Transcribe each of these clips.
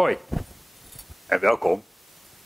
Hoi en welkom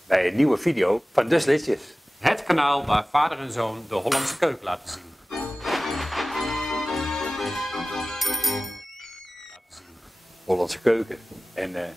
bij een nieuwe video van Dus Litjes. Het kanaal waar vader en zoon de Hollandse keuken laten zien. Hollandse keuken. En eh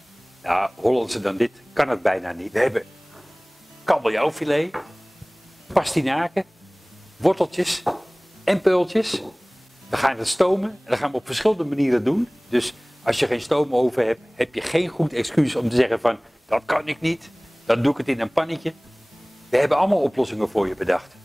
ja, Hollandse dan dit kan het bijna niet. We hebben kabeljauwfilet, pastinaken, worteltjes en peultjes. We gaan het stomen en dat gaan we op verschillende manieren doen. Dus als je geen stoomoven hebt, heb je geen goed excuus om te zeggen van dat kan ik niet. Dan doe ik het in een pannetje. We hebben allemaal oplossingen voor je bedacht.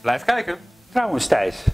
Blijf kijken. Trouwens Thijs,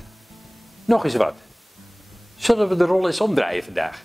nog eens wat. Zullen we de rol eens omdraaien vandaag?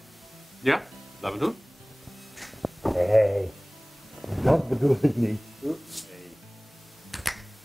Ja, laten we doen. Nee, dat bedoel ik niet.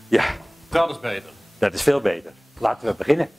Ja, Dat is beter. dat is veel beter. Laten we beginnen.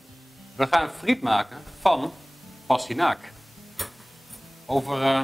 We gaan friet maken van pastinaak. Over, eh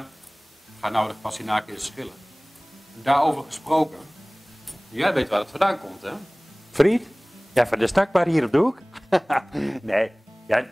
ga nou de pastinaak eens schillen. Daarover gesproken. Jij weet waar het vandaan komt, hè? Friet? Ja, van de snackbar hier op de hoek? nee, ja,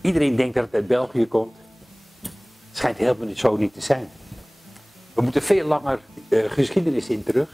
iedereen denkt dat het uit België komt. Schijnt helemaal niet zo niet te zijn. We moeten veel langer eh, geschiedenis in terug.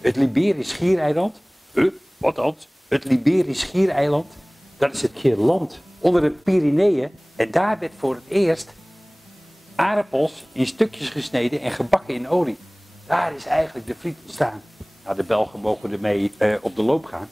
Het Liberisch Schiereiland. Huh? Wat dan? Het Liberisch Schiereiland. Dat is het keer land onder de Pyreneeën. En daar werd voor het eerst aardappels in stukjes gesneden en gebakken in olie. Daar is eigenlijk de friet ontstaan. Nou, de Belgen mogen ermee eh, op de loop gaan.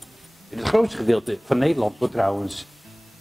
In het grootste gedeelte van Nederland wordt trouwens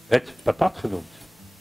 het patat genoemd.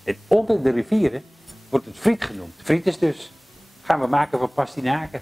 En onder de rivieren wordt het friet genoemd. Friet is dus, gaan we maken van pastinaken.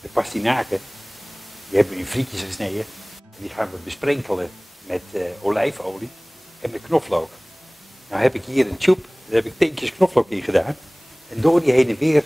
De pastinaken, die hebben we in frietjes gesneden. Die gaan we besprenkelen met eh, olijfolie en met knoflook. Nou heb ik hier een tube, daar heb ik teentjes knoflook in gedaan. En door die heen en weer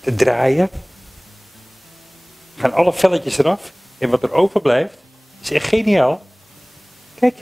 te draaien, gaan alle velletjes eraf. En wat er overblijft, is echt geniaal. Kijk,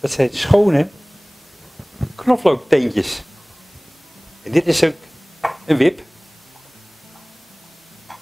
dat zijn schone knoflookteentjes. En dit is een, een wip.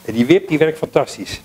En die wip die werkt fantastisch.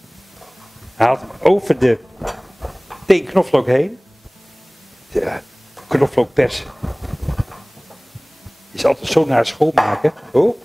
Haalt hem over de teen knoflook heen. De knoflookpers is altijd zo naar schoonmaken. Oh,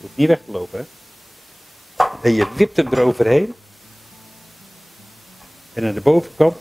hoeft niet weg te lopen. Hè? En je wipt hem eroverheen. En aan de bovenkant.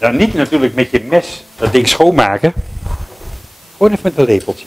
Nou, niet natuurlijk met je mes dat ding schoonmaken. Gewoon even met een lepeltje.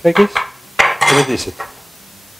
Kijk eens. En dat is het.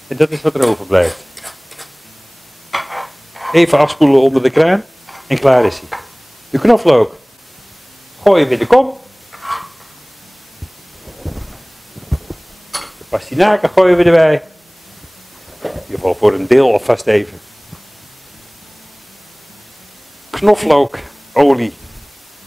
En dat is wat er overblijft. Even afspoelen onder de kraan. En klaar is hij. De knoflook. Gooi je in de kom. De pastinaken gooien we erbij. In ieder geval voor een deel alvast even. Knoflookolie.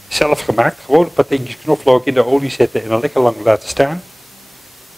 Zelf gemaakt. Gewoon een paar teentjes knoflook in de olie zetten en dan lekker lang laten staan.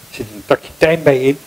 Er zit een takje tijm bij in.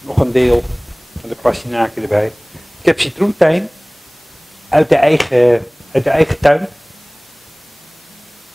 Nog een deel van de pastinaken erbij. Ik heb citroentijn uit de eigen, uit de eigen tuin.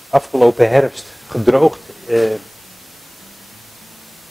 Afgelopen herfst gedroogd. eh,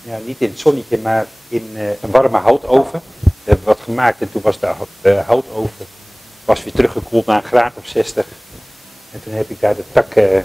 ja, niet in het zonnetje, maar in eh, een warme houtoven. We hebben wat gemaakt en toen was de eh, houtoven was weer teruggekoeld naar een graad of 60. En toen heb ik daar de takken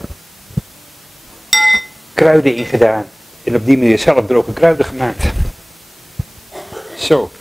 kruiden in gedaan. En op die manier zelf droge kruiden gemaakt. Zo.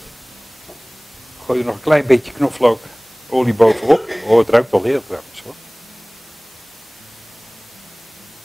Gooi er nog een klein beetje knoflook olie bovenop. Oh, het ruikt wel heel trouwens hoor.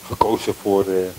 Gekozen voor eh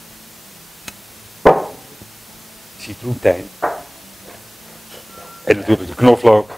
citroentijn. En natuurlijk de knoflook.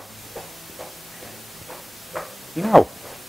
Nou,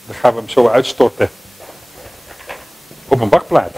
dan gaan we hem zo uitstorten. Op een bakplaat.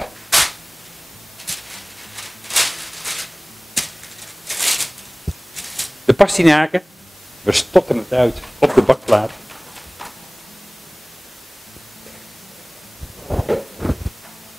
De pastinaken. We stotten het uit op de bakplaat.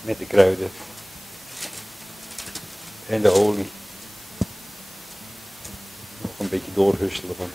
Met de kruiden. En de olie. Nog een beetje doorhusselen. Want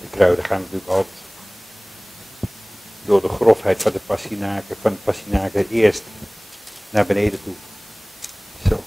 de kruiden gaan natuurlijk altijd door de grofheid van de pastinaken, van de pastinaken eerst naar beneden toe. Zo.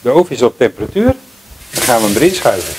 De oven is op temperatuur gaan we hem erin schuiven.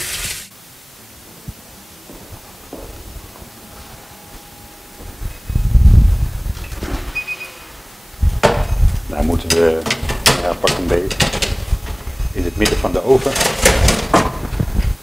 Dan moeten we ja, pak een beetje in het midden van de oven.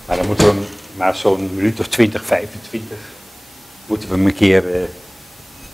Maar dan moeten we hem na zo'n minuut of 20, 25 moeten we hem een keer eh,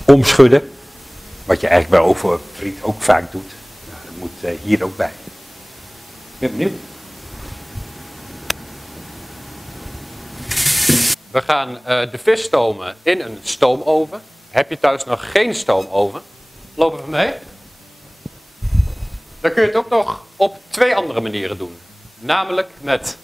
omschudden. Wat je eigenlijk bij overfriet ook vaak doet. Nou, dat moet eh, hier ook bij. Ik ben benieuwd. We gaan eh, de vis stomen in een stoomoven. Heb je thuis nog geen stoomoven? Lopen we mee? Dan kun je het ook nog op twee andere manieren doen. Namelijk met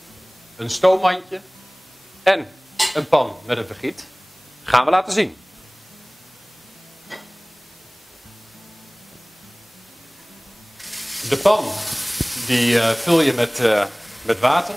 een stoommandje en een pan met een vergiet. Gaan we laten zien. De pan die eh, vul je met, eh, met water.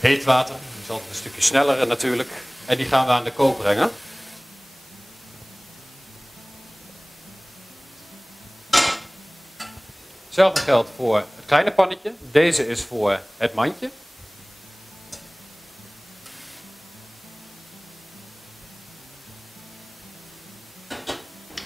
Heet water. Is altijd een stukje sneller natuurlijk. En die gaan we aan de kook brengen. Hetzelfde geldt voor het kleine pannetje. Deze is voor het mandje.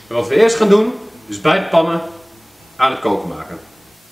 En wat we eerst gaan doen, is beide pannen aan het koken maken.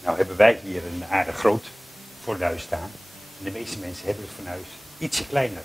Nou hebben wij hier een aardig groot fornuis staan. En de meeste mensen hebben het fornuis ietsje kleiner.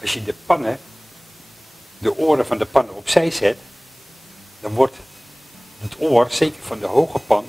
Als je de pannen, de oren van de pannen opzij zet, dan wordt het oor, zeker van de hoge pan,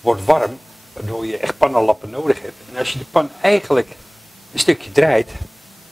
wordt warm, waardoor je echt pannenlappen nodig hebt. En als je de pan eigenlijk een stukje draait,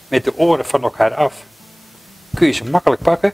met de oren van elkaar af, kun je ze makkelijk pakken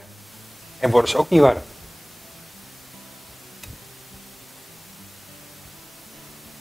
en worden ze ook niet warm.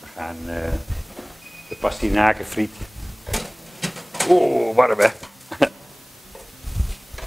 We gaan eh, pastinakenfriet. Oeh, warm hè.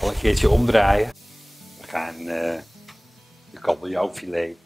Al een keertje omdraaien. We gaan eh, de kabeljauwfilet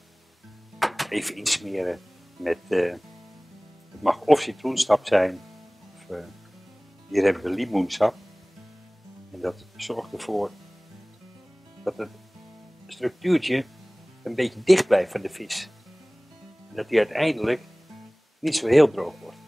even insmeren met, eh, het mag of citroensap zijn, of eh, hier hebben we limoensap. En dat zorgt ervoor dat het structuurtje een beetje dicht blijft van de vis. En dat die uiteindelijk niet zo heel droog wordt.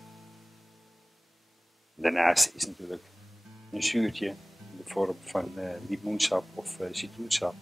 Daarnaast is natuurlijk een zuurtje in de vorm van eh, limoensap of eh, citroensap.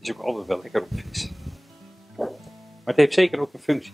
Is ook altijd wel lekker op vis. Maar het heeft zeker ook een functie.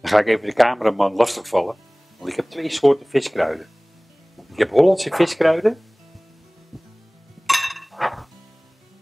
Dan ga ik even de cameraman lastigvallen. Want ik heb twee soorten viskruiden. Ik heb Hollandse viskruiden.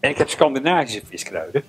En ik heb Scandinavische viskruiden.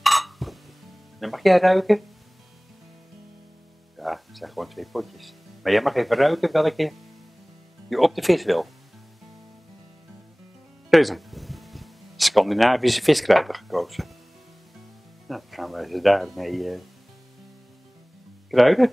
Dan mag jij ruiken. Ja, het zijn gewoon twee potjes. Maar jij mag even ruiken welke je op de vis wil. Deze. Scandinavische viskruiden gekozen. Nou, dan gaan we ze daarmee eh, kruiden.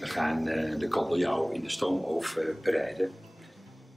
We gaan eh, de kabeljauw in de stoomoven eh, bereiden.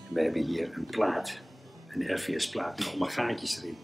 En we hebben hier een plaat, een RVS-plaat met allemaal gaatjes erin.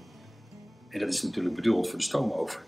En dat is natuurlijk bedoeld voor de stoomoven.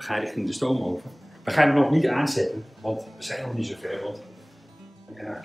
We gaan richting de stoomoven. We gaan hem nog niet aanzetten, want we zijn nog niet zo ver. Want ja,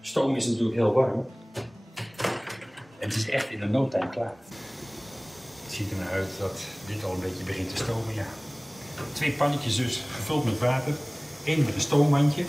stoom is natuurlijk heel warm. En het is echt in de no time klaar. Het ziet er naar uit dat dit al een beetje begint te stomen, ja. Twee pannetjes dus, gevuld met water. Eén met een stoommandje.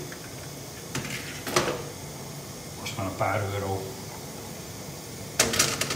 Kost maar een paar euro.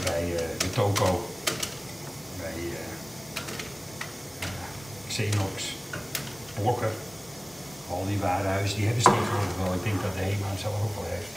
Bij eh, de toko. Bij eh Xenox. Blokker. Al die warenhuizen, die hebben ze tegenwoordig wel. Ik denk dat de HEMA hem zelf ook wel heeft.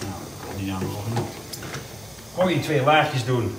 Nou, die namen wel genoeg. Kon je twee laagjes doen.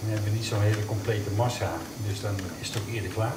Dan hebben we niet zo'n hele complete massa. Dus dan is het ook eerder klaar.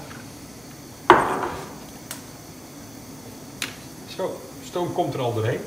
Zo, stoom komt er al doorheen.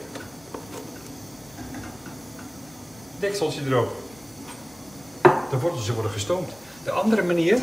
Dekseltje erop. De wortels worden gestoomd. De andere manier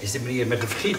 is de manier met een vergiet.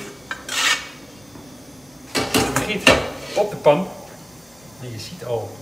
Een vergiet op de pan. En je ziet al,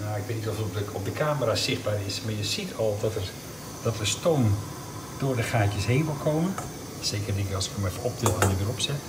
nou ik weet niet of het op de, op de camera zichtbaar is, maar je ziet al dat er, dat er stoom door de gaatjes heen wil komen. Zeker denk ik als ik hem even optil en er weer opzet.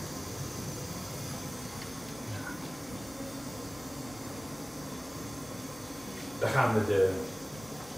Daar gaan we de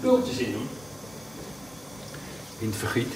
bultjes in doen. In het vergiet.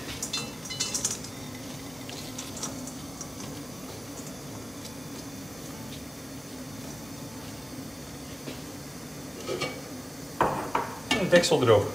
Een deksel erop.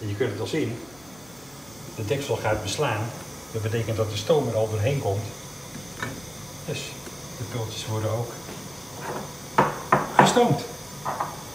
En je kunt het al zien. de deksel gaat beslaan. Dat betekent dat de stoom er al doorheen komt. Dus de pultjes worden ook gestoomd.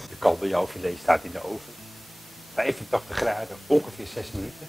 De kabeljauwfilet staat in de oven. 85 graden, ongeveer 6 minuten.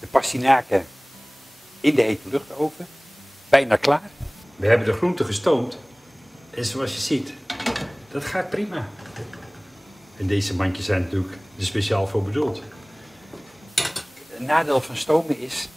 De pastinaken in de hete luchtoven. Bijna klaar. We hebben de groenten gestoomd. En zoals je ziet, dat gaat prima. En deze mandjes zijn natuurlijk er speciaal voor bedoeld. Een nadeel van stomen is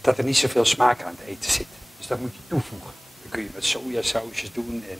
dat er niet zoveel smaak aan het eten zit. Dus dat moet je toevoegen. Dan kun je met sojasausjes doen. En,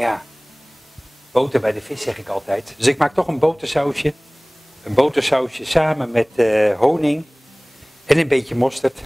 ja, boter bij de vis zeg ik altijd. Dus ik maak toch een botersausje. Een botersausje samen met eh, honing en een beetje mosterd.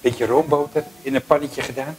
Beetje roomboter in een pannetje gedaan.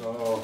Zo.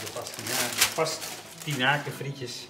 De pastina- pastinakenfrietjes.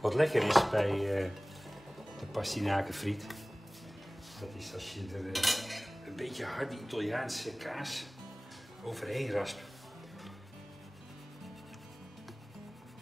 Wat lekker is bij eh, de pastinakenfriet. Dat is als je er eh, een beetje harde Italiaanse kaas overheen raspt.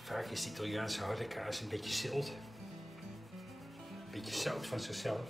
Vaak is de Italiaanse harde kaas een beetje zilt. Een beetje zout van zichzelf.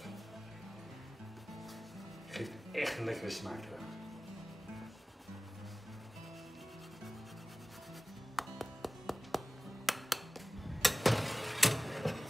Geeft echt een lekkere smaak eraan.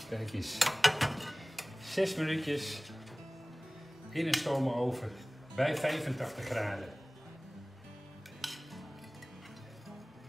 Kijk eens. Zes minuutjes in een stoomoven bij 85 graden.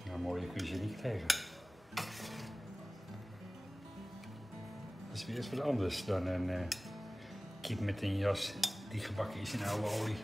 Nou, mooier kun je niet krijgen. Dat is weer eens wat anders dan een eh, kip met een jas die gebakken is in oude olie.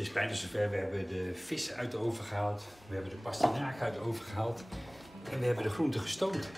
Is bijna zover. We hebben de vis uit de oven gehaald. We hebben de pastinaak uit de oven gehaald. En we hebben de groenten gestoomd.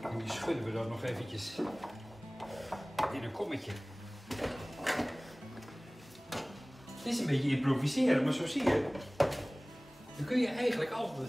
En die schudden we dan nog eventjes in een kommetje. Het is een beetje improviseren, maar zo zie je. Dan kun je eigenlijk altijd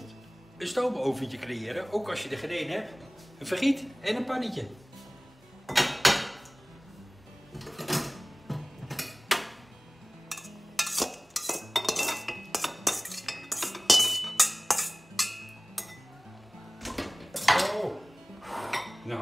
een stoomoventje creëren. Ook als je er geen hebt. Een vergiet en een pannetje.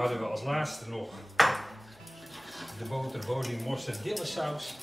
Hadden we als laatste nog de boter, honing, mosterd, dillesaus.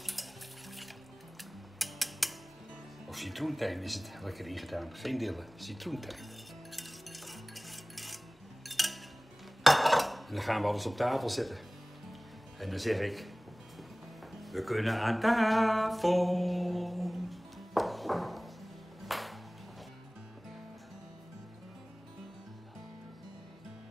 Of citroentijm is het lekker ingedaan. Geen dille, citroentijm. En dan gaan we alles op tafel zetten. En dan zeg ik, we kunnen aan tafel.